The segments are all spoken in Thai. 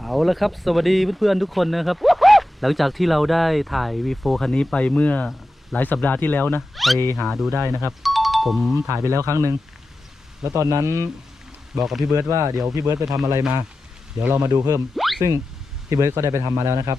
เอาละครับ สวัสดีเพื่อนๆทุกคนนะครับ หลังจากที่เราได้ถ่าย V4 คันนี้ไปเมื่อหลายสัปดาห์ที่แล้วนะ ไปหาดูได้นะครับ ผมถ่ายไปแล้วครั้งหนึ่งแล้วตอนนั้นบอกกับพี่เบิร์ตว่าเดี๋ยวพี่เบิร์ตไปทำอะไรมา เดี๋ยวเรามาดูเพิ่ม ซึ่งพี่เบิร์ตก็ได้ไปทำมาแล้วนะครับ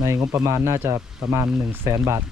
ในงบประมาณน่าจะประมาณ 1 0 0 0 0แสนบาท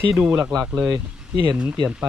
ที่ดูหลักๆเลยที่เห็นเปลี่ยนไป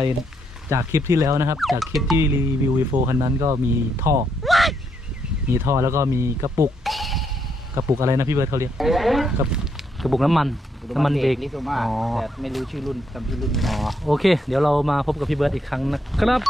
จากคลิปที่แล้วนะครับ จากคลิปที่รีวิว V4 คันนั้นก็มีท่อ มีท่อแล้วก็มีกระปุก กระปุกอะไรนะพี่เบิร์ตเขาเรียกกระกระปุกน้ำมันน้ำมันเบรกลิโซมาอ๋อแต่ไม่รู้ชื่อรุ่นจำชื่อรุ่นไม่ได้อ๋อโอเค เดี๋ยวเรามาพบกับพี่เบิร์ตอีกครั้งนะครับ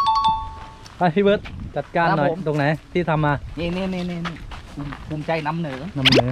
ไปพี่เบิร์ตจัดการหน่อยตรงไหนที่ทำมานี่นี่นี่นี่นี่ภูมิภูมิใจนำเหนือนำเนื้อ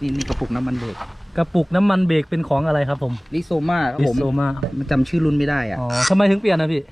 นี่นี่กระปุกน้ำมันเบรกกระปุกน้ำมันเบรกเป็นของอะไรครับผมลิโซมาครับลิผมโซมามันจำชื่อรุ่นไม่ได้อะอ๋อทำไมถึงเปลี่ยนนะพี่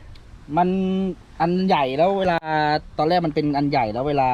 มันอันใหญ่แล้วเวลาตอนแรกมันเป็นอันใหญ่แล้วเวลา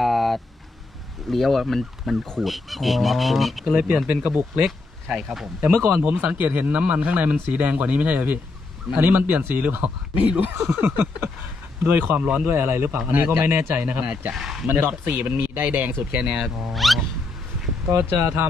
เลี้ยวอะมันมันขูดขูดน็อตตัวนี้ก็เลยเปลี่ยนเป็นกระปุกเล็ก ใช่ครับผม แต่เมื่อก่อนผมสังเกตเห็นน้ำมันข้างในมันสีแดงกว่านี้ไม่ใช่เหรอพี่ อันนี้มันเปลี่ยนสีหรือเปล่า ไม่รู้ ด้วยความร้อนด้วยอะไรหรือเปล่า อันนี้ก็น่าจะไม่แน่ใจนะครับ น่าจะ มันดอทสี่มันมีได้แดงสุดแค่เนี้ยอ๋อ ก็จะท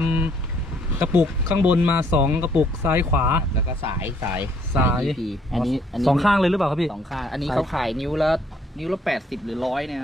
ำกระปุกข้างบนมาสองกระปุกซ้ายขวา แล้วก็สายสายสาย EP อันนี้อันนี้สองข้างเลยหรือเปล่าครับพี่ สองข้าง อันนี้สายเขาขายนิ้วละนิ้วละแปดสิบหรือร้อยเนี่ย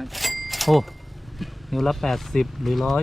โอ้ นิ้วละแปดสิบหรือร้อย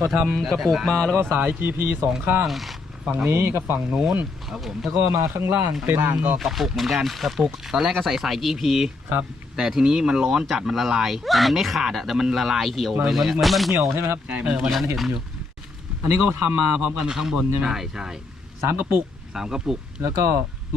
ก็ทำกระปุกมาแล้วก็สาย GP สองข้าง ฝั่งนี้กับฝั่งนู้น ครับผมแล้วก็มาข้างล่างเป็นข้างล่างก็กระปุกเหมือนกัน กระปุกตอนแรกก็ใส่สาย GP ครับแต่ทีนี้มันร้อนจัดมันละลาย แต่มันไม่ขาดอะแต่มันละลายเหี่ยวเหมืไปอนเลยอะเหมือนมันเหี่ยวใช่ไหมครับใช่มันเออวันนั้นเห็นอยู่ อันนี้ก็ทำมาพร้อมกันข้างบนใช่ไหมใช่ใช่สามกระปุกสามกระปุก แล้วก็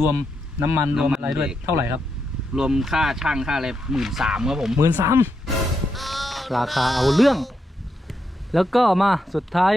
รวมน้ำมันรวมน้ำมันอะไรด้วยเบรก เท่าไหร่ครับรวมค่าช่างค่าอะไรหมื่นสามครับผมหมื่นสาม ราคาเอาเรื่อง แล้วก็มาสุดท้าย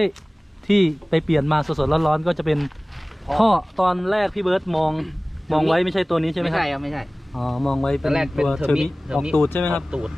ที่ไปเปลี่ยนมาสดๆร้อนๆก็จะเป็นท่อตอนแรกพี่เบิร์ตมองมองไว้ไม่ใช่ตัวนี้ใช่ไหมไม่ครับใช่ครับไม่ใช่ อ๋อมองไว้ตเป็อนนแรกเป็นตัวเทอเทอร์ร์มิมิเทออกตูดใช่ไหมครับออกตูด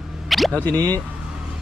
แล้วทีนี้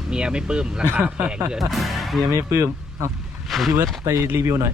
เมียไม่ปลื้มราคาแพงเกิน เมียไม่ปลื้มเอาเดี๋ยวพี่เบิร์ตไปรีวิวหน่อย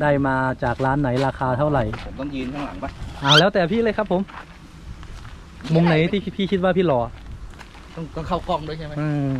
ได้มาจากร้านไหนราคาเท่าไหร่ผมต้องยืนข้างหลังปะอ่าแล้วแต่พี่เลยครับผมมุมไหนที่พี่คิดว่าพี่หล่อ ต้องต้องเข้ากล้องด้วยใช่ไหมอืม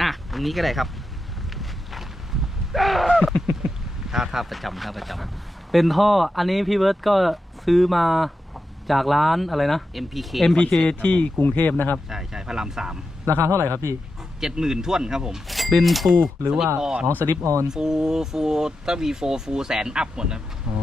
อะตรงนี้ก็ได้ครับ ท่าท่าประจำท่าประจเป็นท่ออันนี้พี่เบิร์ตก็ซื้อมาจากร้านอะไรนะำ MPK MPK Concept ครับที่กรุงเทพนะครับใช่ใช่พระรามสามราคาเท่าไหร่ครับพี่ เจ็ดหมื่นท่วนครับผม เป็นฟูหรือว่า Slip on อ๋อสลิปออนฟูฟูถ้าวีโฟฟูแสนอัพหมดนะอ๋อ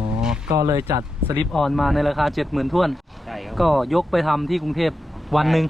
ก็เลยจัดสลิปออนมาในราคา 70,000ท้วน ใช่ครับก็ยกไปทำที่กรุงเทพ วันหนึ่ง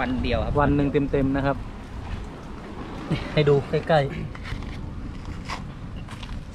วันเดียวครับวันหนึ่งเต็มๆนะครับนี่ให้ดูใกล้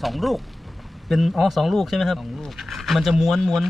สองลูกๆเป็นอ๋อสองลูกใช่ไหมครับ สองลูก มันจะม้วนม้วน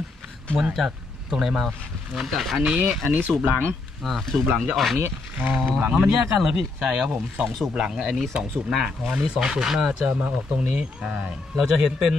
ม้วนใช่จากตรงไหนมาเหมือนกับอันนี้อันนี้สูบหลังอ่าสูบหลังจะออกนี้ อ๋อหลัง อ๋อมันแยกกันเหรอพี่ใช่ครับผมสองสูบหลัง อันนี้สองสูบหน้าอ๋ออันนี้สองสูบหน้าจะมาออกตรงนี้ ใช่ เราจะเห็นเป็น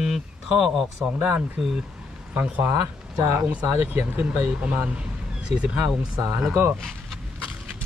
ท่อออกสองด้านคือฝั่งขวาจะขวาองศาจะเฉียงขึ้นไปประมาณ 45 องศา แล้วก็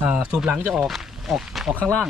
อ่าสูบหลังจะออกออกออกข้างล่าง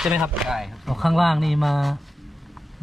ใช่ไหมครับ ใช่ครับ ออกข้างล่างนี่มา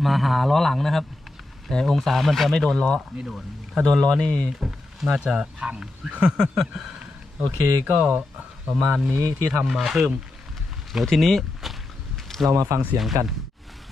มาหาล้อหลังนะครับ แต่องศามันจะไม่โดนล้อ ไม่โดน ถ้าโดนล้อนี่น่าจะ พัง โอเคก็ประมาณนี้ที่ทำมาเพิ่ม เดี๋ยวทีนี้เรามาฟังเสียงกัน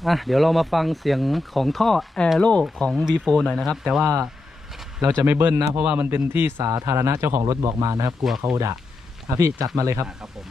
อะ เดี๋ยวเรามาฟังเสียงของท่อแอโร่ของ V4 หน่อยนะครับ แต่ว่า เราจะไม่เบิ้ลนะ เพราะว่ามันเป็นที่สาธารณะเจ้าของรถบอกมานะครับ กลัวเขาด่าอะพี่จัดมาเลยครับอ่าครับผม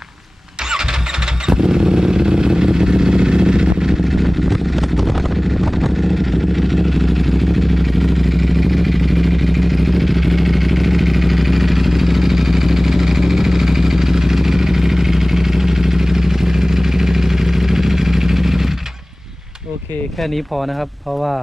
โอเคแค่นี้พอนะครับ เพราะว่า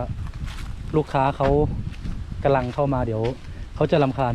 ลูกค้าเขา กำลังเข้ามาเดี๋ยวเขาจะลำคาญ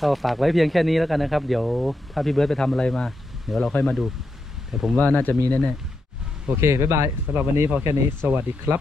ก็ฝากไว้เพียงแค่นี้แล้วกันนะครับ เดี๋ยวถ้าพี่เบิร์ตไปทำอะไรมา เดี๋ยวเราค่อยมาดู แต่ผมว่าน่าจะมีแน่ๆ โอเค บ๊ายบายสำหรับวันนี้พอแค่นี้ สวัสดีครับ